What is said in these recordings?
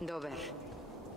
Dover,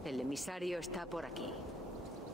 el emisario está por aquí.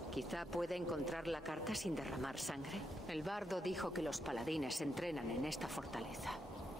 Quizá pueda encontrar la carta sin derramar sangre. El bardo dijo que los paladines entrenan en esta fortaleza.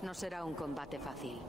No será un combate fácil.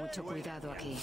Mucho cuidado aquí.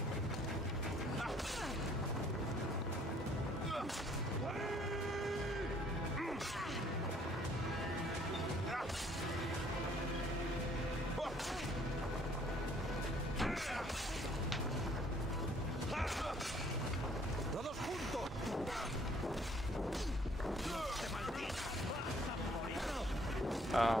Ah,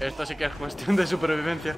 esto sí que es cuestión de supervivencia.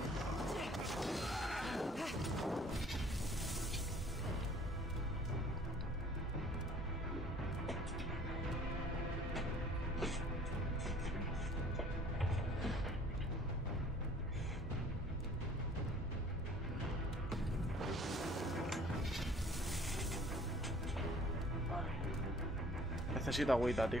Necesito agüita, tío.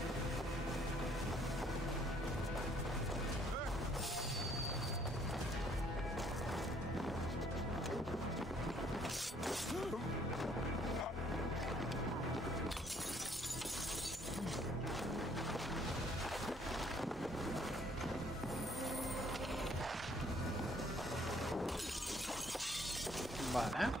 Vale. Vale.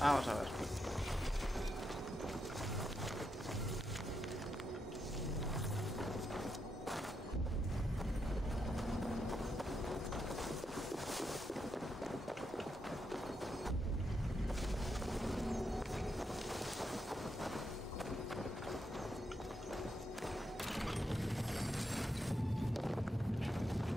Vamos a ver.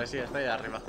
Vale, sí, está ahí arriba.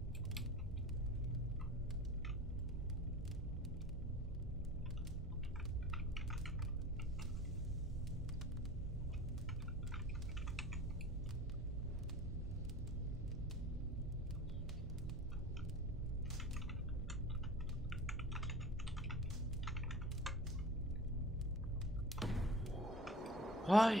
Ay,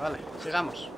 vale, sigamos.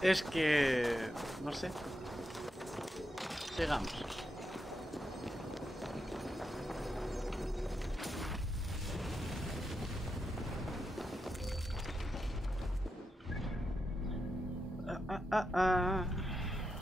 Es que... no sé. Sigamos. Ah, ah, ah, ah.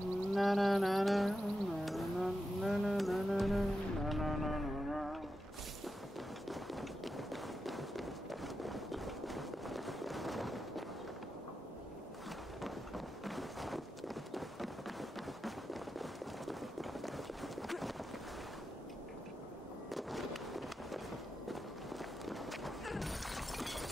Na, na, na, na, na, na,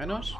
menos.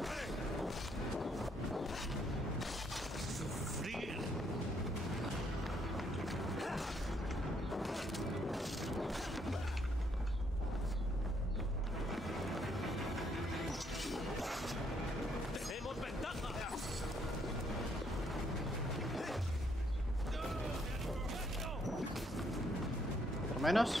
Menos.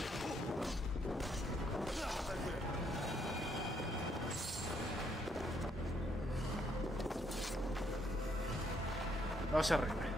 No se rinde.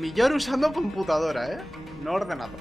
El millón usando computadora, ¿eh? No ordenador.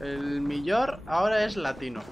El millor ahora es latino.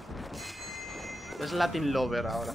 Es Latin Lover ahora.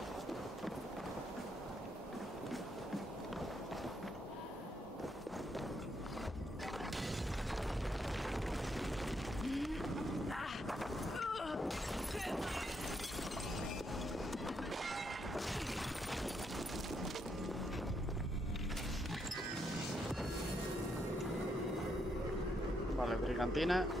Vale,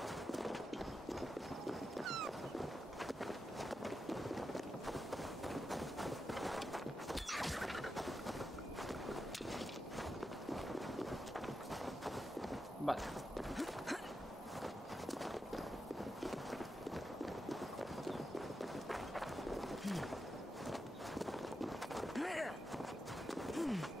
Hmm.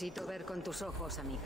Necesito ver con tus ojos, amiga.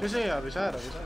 Sí, sí, avisar, avisar.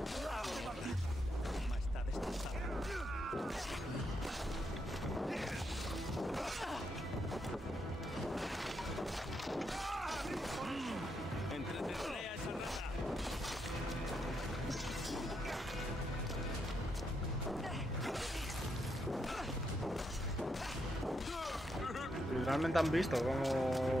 Literalmente han visto cómo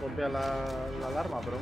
golpea la, la alarma, pero.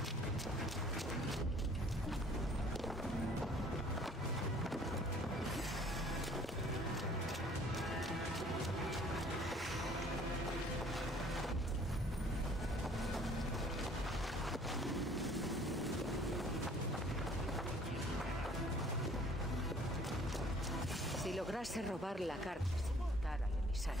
Lograse robar la carta sin matar al emisario,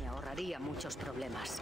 me ahorraría muchos problemas.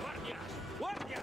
¡Guardias! ¡Guardias!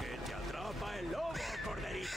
¡Que te atrapa el lobo, corderito!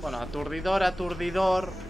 Bueno, aturdidor, aturdidor.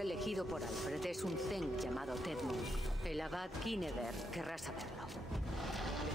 Elegido por Alfred es un Zen llamado Tedmund. El abad Kineder querrá saberlo.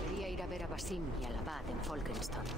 Debería ir a ver a Basim y al abad en Folkenstone.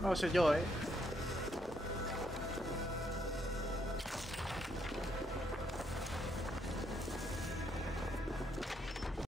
No sé yo, eh.